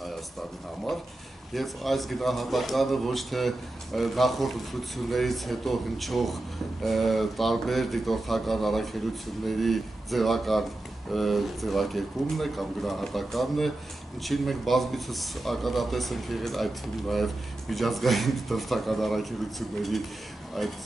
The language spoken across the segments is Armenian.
Հայաստանի համար եւ այս գնահատականը ոչ թե նախորդ ընտրություններից հետո հնչող տարբեր դիտորդական առաքելությունների ձևական ձևակերպումն է կամ գնահատականն է, ինչին մենք բազմիցս ականատես ենք եղել այդ նաև միջազգային դիտորդական առաքելությունների այդ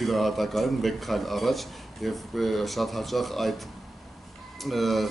գնահատականը մեկ քայլ առաջ եւ շատ հաճախ այդ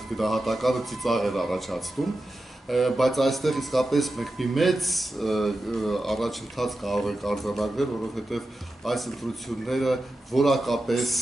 գնահատականը ծիծաղ էր առաջացնում բայց այստեղ իսկապես մենք մի մեծ առաջընթաց կարող ենք արձանագրել, որովհետև այս ընտրությունները որակապես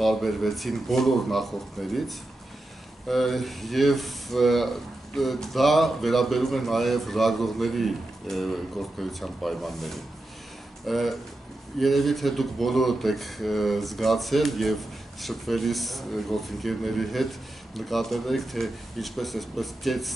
տարբերվեցին բոլոր նախորդներից եւ դա վերաբերում է նաեւ ռազմողների գործունեության պայմաններին։ Երևի թե դուք բոլորդ եք զգացել եւ շփվելիս գործընկերների հետ նկատել եք, թե ինչպես այսպես կեց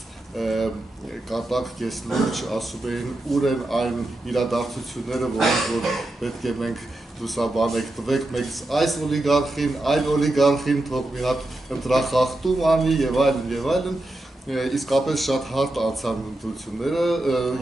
կատակ կես լուրջ ասում էին ուր են այն իրադարձությունները, որոնք որ պետք է մենք լուսաբանեք, տվեք մեկ այս օլիգարխին, այն օլիգարխին թող մի հատ ընտրախախտում անի եւ այլն եւ այլն իսկապես շատ հարթ անցան ընտրությունները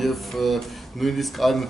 եւ նույնիսկ այն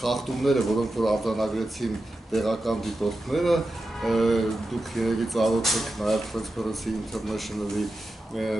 խախտումները, որոնք որ արձանագրեցին տեղական դիտորդները, դուք երևի ծանոթ եք նաեւ Transparency International-ի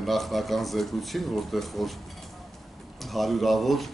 նախնական զեկույցին, որտեղ որ հարյուրավոր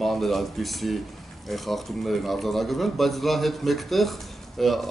մանր այդպիսի խախտումներ են արձանագրվել, բայց դրա հետ մեկտեղ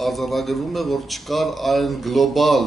արձանագրվում է, որ չկար այն գլոբալ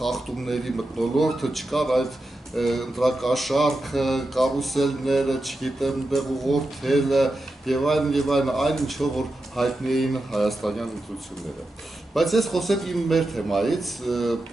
խախտումների մտնոլորտը, չկար այդ ընտրակաշարքը, կարուսելները, չգիտեմ, դեղ ուղորթելը եւ այլն եւ այլն, այն ինչով որ հայտնի էին հայաստանյան ընտրությունները։ Բայց ես խոսեմ իմ մեր թեմայից,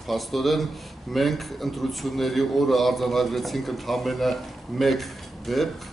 փաստորեն մենք ընտրությունների օրը արձանագրեցինք ընդամենը 1 դեպք,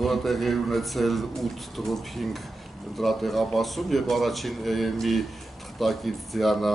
որը տեղի ունեցել 8.5 ընտրատեղապասում եւ առաջին մի թղթակից Դիանա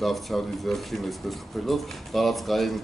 Դավթյանի ձեռքին այսպես խփելով տարածքային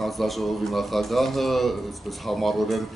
հանձնաժողովի նախագահը այսպես համառորեն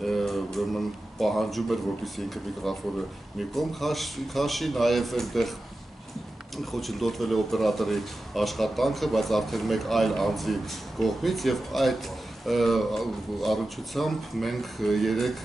ուրեմն պահանջում էր, որպեսզի ինքը միկրոֆոնը մի կողմ քաշի, նաև այնտեղ խոչընդոտվել է օպերատորի աշխատանքը, բայց արդեն մեկ այլ անձի կողմից եւ այդ առնչությամբ մենք երեք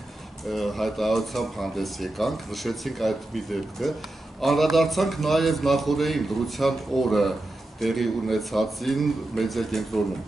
հայտարարությամբ հանդես եկանք, նշեցինք այդ մի դեպքը, անդրադարձանք նաև նախորդային դրության օրը տեղի ունեցածին մեդիա կենտրոնում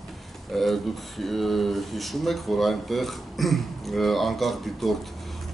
դուք հիշում եք, որ այնտեղ անկախ դիտորդ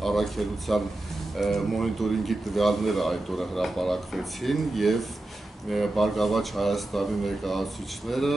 առաքելության մոնիտորինգի տվյալները այդ օրը հրապարակվեցին եւ Բարգավաճ Հայաստանի ներկայացուցիչները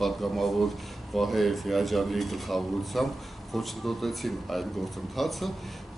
պատգամավոր Վահե Ֆիաջյանի գլխավորությամբ խոչընդոտեցին այդ գործընթացը,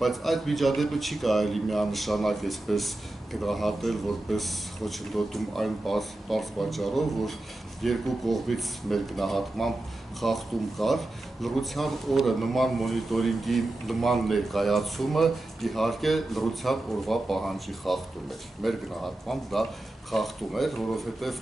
բայց այդ միջադեպը չի կարելի միանշանակ այսպես գնահատել որպես խոչընդոտում այն բարձ պատճառով, որ երկու կողմից մեր գնահատմամբ խախտում կար, լրության օրը նման մոնիտորինգի նման ներկայացումը իհարկե լրության օրվա պահանջի խախտում էր։ Մեր գնահատմամբ դա խախտում էր, որովհետև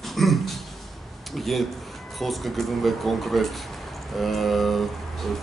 երբ խոսքը գնում է կոնկրետ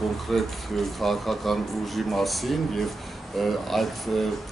կոնկրետ քաղաքական ուժի մասին եւ այդ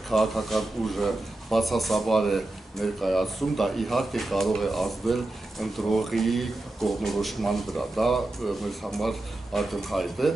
քաղաքական ուժը բացասաբար է ներկայացում, դա իհարկե կարող է ազդել ընտրողի կողմնորոշման վրա։ Դա մեզ համար ակնհայտ է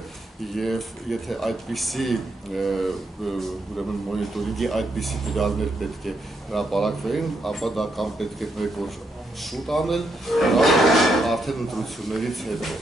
եւ եթե այդպիսի ուրեմն մոնիտորինգի այդպիսի տվյալներ պետք է հրապարակվեին, ապա դա կամ պետք է մեկ օր շուտ անել, կամ արդեն ընտրություններից հետո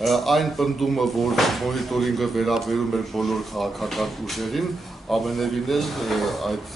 այն պնդումը, որ մոնիտորինգը վերաբերում էր բոլոր քաղաքական ուժերին, ամենևին էլ այդ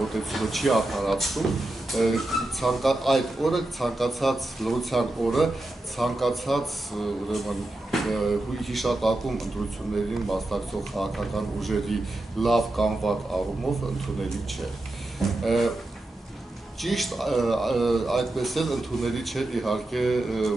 մոտեցումը չի արդարացնում ցանկա այդ օրը ցանկացած լրության օրը ցանկացած ուրեմն հիշատակում ընտրություններին մասնակցող քաղաքական ուժերի լավ կամ վատ առումով ընդունելի չէ ճիշտ այդպես էլ ընդունելի չէ իհարկե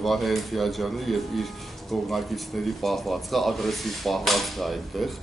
Վահե Ֆիաջյանի եւ իր կողմնակիցների պահվածքը, ագրեսիվ պահվածքը այնտեղ,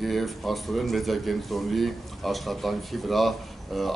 եւ փաստորեն մեդիա կենտրոնի աշխատանքի վրա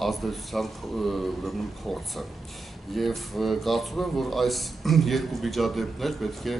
ազդեցության ուրեմն փորձը։ Եվ կարծում եմ, որ այս երկու միջադեպներ պետք է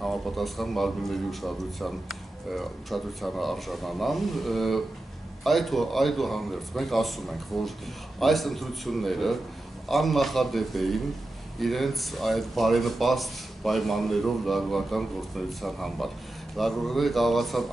համապատասխան մարմինների ուշադրության ուշադրությանը արժանանան այդ այդուհանդերձ մենք ասում ենք որ այս ընտրությունները աննախադեպ էին իրենց այդ բարենպաստ պայմաններով լարվական գործունեության համար։ Լարվողները կարողացան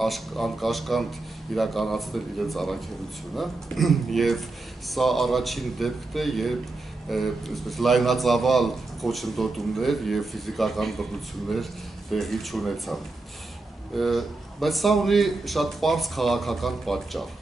անկաշկանդ իրականացնել իրենց առաքելությունը եւ սա առաջին դեպքն է, երբ այսպես լայնածավալ խոչընդոտումներ եւ ֆիզիկական բռնություններ տեղի չունեցան։ Բայց սա ունի շատ པարզ քաղաքական պատճառ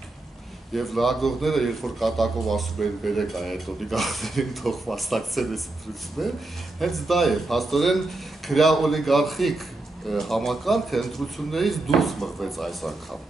Եվ լրագրողները, երբ որ կատակով ասում էին բերեք այդ օլիգարխներին թող մասնակցեն այս ընտրությունները, հենց դա է, փաստորեն քրյա օլիգարխիկ համակարգը ընտրություններից դուրս մղվեց այս անգամ։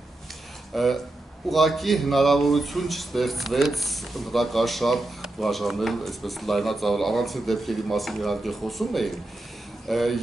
Ուղղակի հնարավորություն չստեղծվեց ընտրակաշառք բաժանել, այսպես լայնածավալ առանցին դեպքերի մասին իհարկե խոսում էին,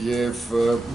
եւ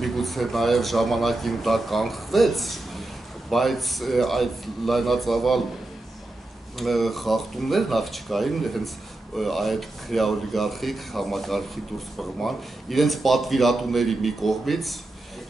միգուցե նաեւ ժամանակին դա կանխվեց, բայց այդ լայնածավալ խախտումներ նախ չկային հենց այդ քրեոլիգարխիկ համակարգի դուրս բռնման իրենց պատվիրատուների մի կողմից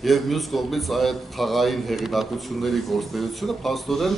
եւ մյուս կողմից այդ թաղային հեղինակությունների գործունեությունը փաստորեն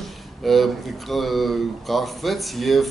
կանխվեց եւ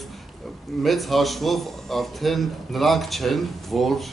մեծ հաշվով արդեն նրանք չեն, որ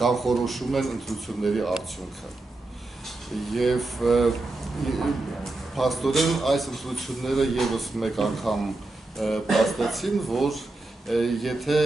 կանխորոշում են ընտրությունների արդյունքը։ Եվ փաստորեն այս ընտրությունները եւս մեկ անգամ փաստեցին, որ եթե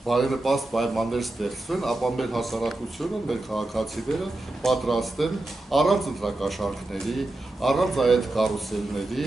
բարենպաստ պայմաններ ստեղծվեն, ապա մեր հասարակությունը, մեր քաղաքացիները պատրաստ են առանց ընտրակաշարքների, առանց այդ կարուսելների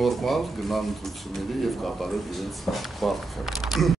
նորմալ գնան ընտրությունների եւ կատարել իրենց պարտքը։